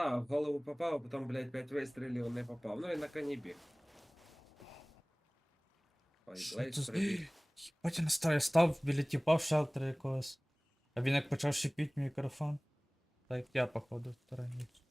Да, в голову попав, а потім, блядь, 5 вистрілів не попав. Ну і на коні біг. Ой, Що Блейд це за- прибіг. Єбать, я настаю, став біля тіпа в шелтері якогось. А він як почав шипіть мікрофон. Так як я, походу, раніше.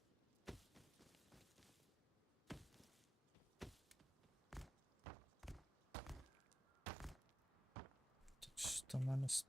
Тут Що в мене з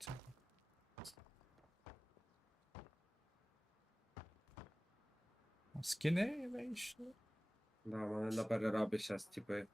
А, вийшли. Да, мене на перерабі зараз типи.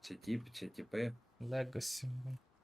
Чи тіп, чи тіпи. Легасі,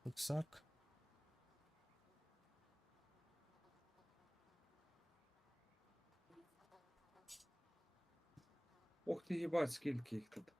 рюкзак. Ух ти їбать, скільки їх тут.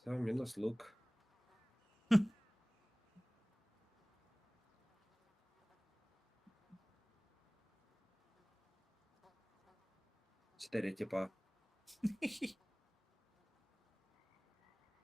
Все, мінус лук. Чотири типа.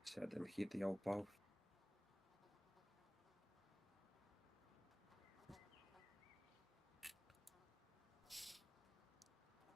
Ще один хід, я упав.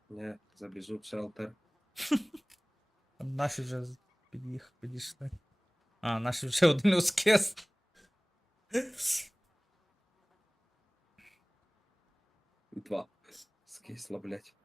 Не, забіжу в шелтер. Наші вже з- під'їх, підійшли. А, наші вже один ускес. Два. Скисло, блять.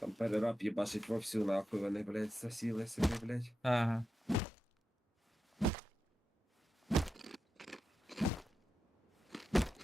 Там перераб їбашить вовсю нахуй, вони, блять, засіли собі, блять. Ага.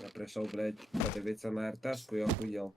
Я прийшов, блять, подивитися на РТшку і охуєл.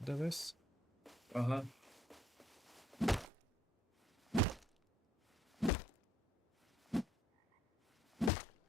Дивись. Ага.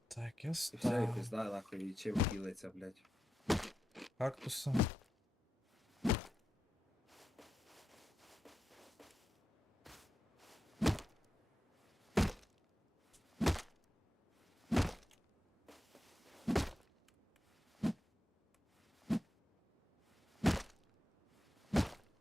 Так, я І все, і став. нахуй, і чим хілиться, блять. Кактусом.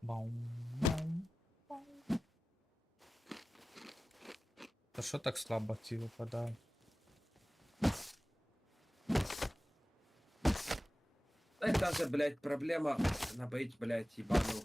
Баум, баум, баум. Та що так слабо ці випадають? Ай, даже, блять, проблема набить, блять, ебану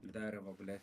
дерево, блять.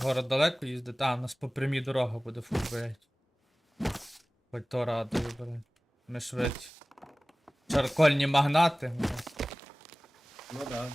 Город далеко їздить, а, у нас по прямій дорога буде фу, блять. Хоч то радує, блять. Ми ж ведь чаркольні магнати. Ну да.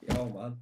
Йоу, ман.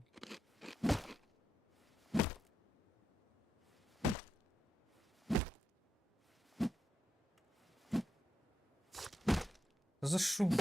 За шум.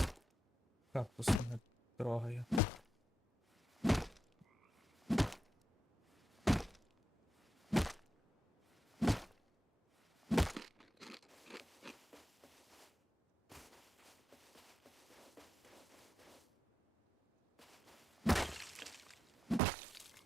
Кактус мене трогає.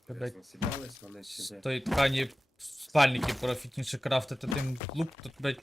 Блядь, Насібались вони з тої ткані спальники профітніше крафтити, тим лук тут, блять,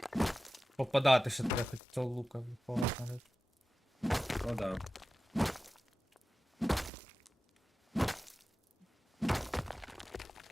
попадати ще треба хоч цього лука виповати. Ну да.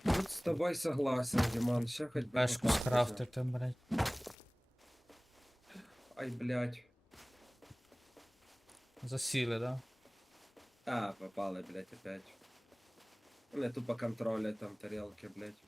Тут з тобою согласен, Діман, ще хоч би Пешку попасти, скрафтити, блять. Ай, блядь. Засіли, да? А, попали, блядь, опять. Вони тупо контролять там тарелки, блядь.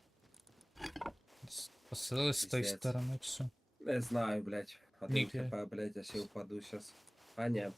С- Поселились з тої Пиздец. сторони, чи що? Не знаю, блядь. Один Ніки. хп, блядь, я ще упаду сейчас. А ні.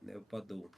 Не впаду.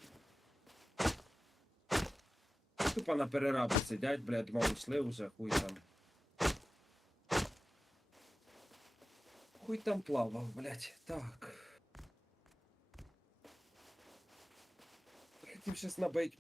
Тупо на перерабі сидять, блядь, мов йшли вже, хуй там. Хуй там плавав, блядь. Так. Хотів щас набить.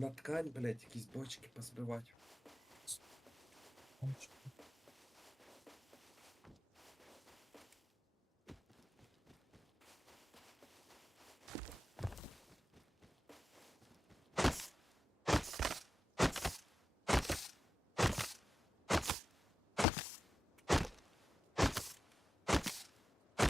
на ткань, блядь, якісь бочки позбивати.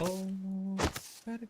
Oh, better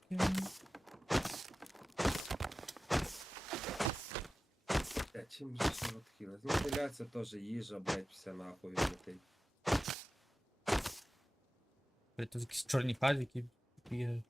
чим же ще відхилити? Ну, стріляться теж їжа, блядь, вся нахуй летить. Блядь, тут якісь чорні хазики бігають.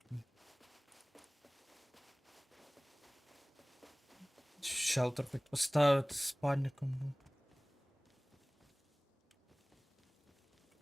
Шелтер хоч поставити з спальником. ну.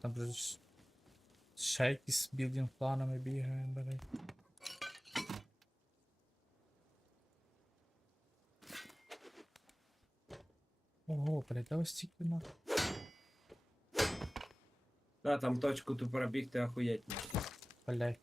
Там же ж ще якісь з білдінг планами бігають, блядь. Ого, блядь, а ось ці на. Да, там точку ту пробігти охуєть. Блядь.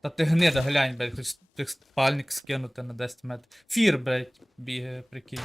Та ти гнида, глянь, блядь, хоч тих спальник скинути на 10 метрів. Фір, блядь, бігає, прикинь.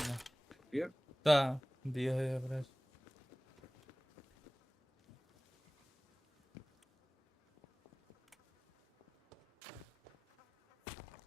Фір? Та, бігає, блядь.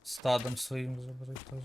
Стадом своїм заберуть теж.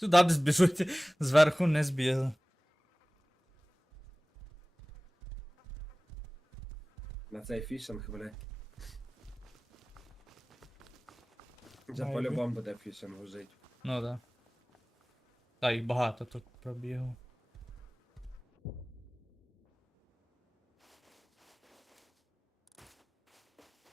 Сюди десь біжуть, зверху не збігли. На цей фішинг, блядь. Вже Має по-любому буде фішингу жить. Ну да. Та їх багато тут пробігу.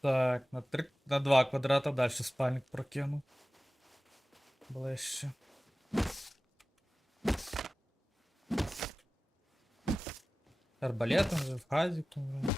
Так, на 3, на 2 квадрата далі спальник прокину. Ближче. Арбалетом вже в хазіку. вже.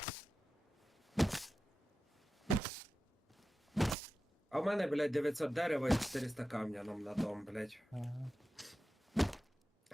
А в мене, блядь, 900 дерева і 400 камня нам на дом, блядь. Ага.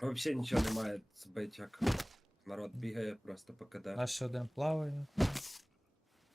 Вообще нічого немає збить, як народ бігає, просто. А ще один плаває.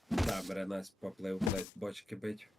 Да, бере нас поплив, блядь, бочки бить.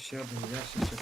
Ще один ящичок.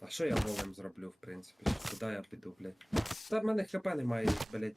А що я голим зроблю, в принципі? Куди я піду, блядь? Та в мене хп немає, блядь.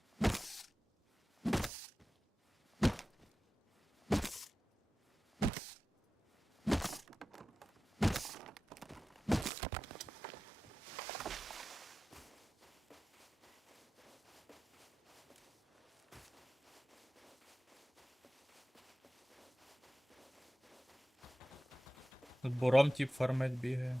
Тут буром тип фармить бігає.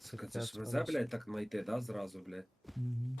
Сука, це ж везе, блядь, так знайти, да, зразу, блядь. Угу.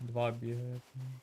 Два бігають. Блядь,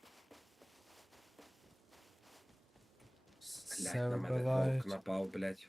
Все на мене вбивають. напав, блядь.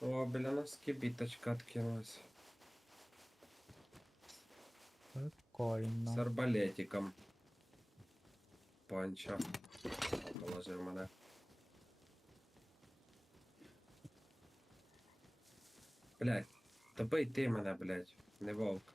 О, біля нас кибіточка откинулась. Прикольно. З арбалетиком. Панча. Положив мене. Блядь, добий ти мене, блядь, не вовк.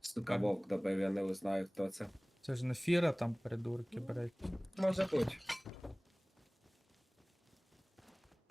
Сука, вовк добив, я не узнаю, хто це. Це ж не фіра там придурки, блять. Може бути.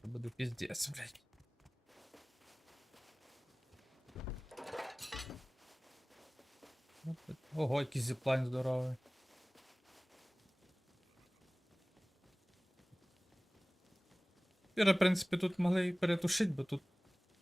Це буде піздець, блять. Ого, якийсь зіплайн здоровий. Фіра, в принципі, тут могли і перетушити, бо тут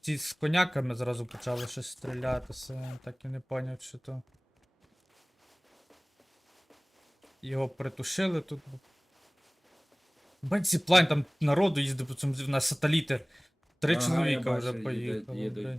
ці з коняками зразу почали щось стрілятися. Так і не поняв, що то. Його притушили тут. Бать зіплайн, там народу їздив по цьому зі- на сателіти. Три Ага, чоловіка я вже бачу, поїхали. Їдуть, їдуть,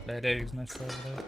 блядь. бачу. Дай ревік знайшов, блядь.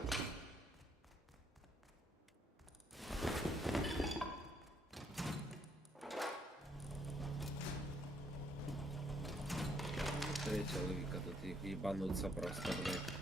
Три чоловіка тут їх їбануться просто, блядь.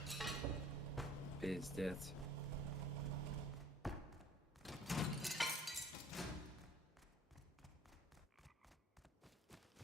Пиздец.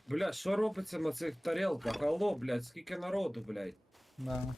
Бля, що робиться на цих тарелках? Алло, блядь, скільки народу, блядь. Да.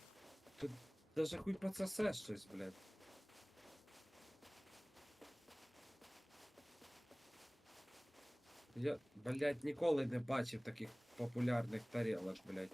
Даже хуй процесе щось, блядь. Я, блядь, ніколи не бачив таких популярних тарелок, блядь.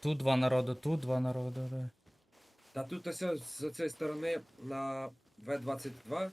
Тут два народу, тут два народу, да. Та тут ось з цієї сторони на В-22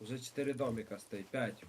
вже 4 домика стоїть, 5.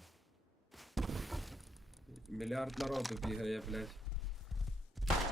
Мільярд народу бігає, блядь.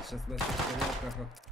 Щас на цих тарелках.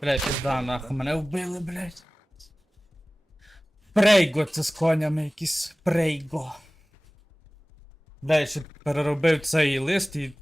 Блять, пізда, нахуй, мене вбили, блять. Прейго, це з конями якісь прейго. Бля, я ще переробив цей лист і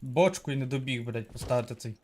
бочку і не добіг, блять, поставити цей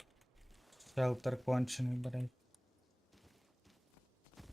шелтер кончений, блять.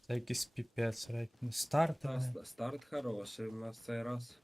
Це якийсь піпець, блять. Не старт, Та, блядь. ст- старт хороший у нас цей раз.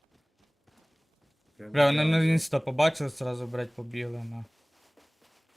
Прям Бля, вони на інста побачили, сразу, блять, побігли на,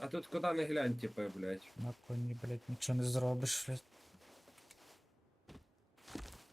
А тут куди не глянь, типи, блядь. на коні, блять, нічого не зробиш, блять.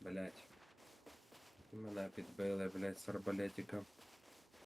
Блядь. Мене підбили, блядь, з арбалетика.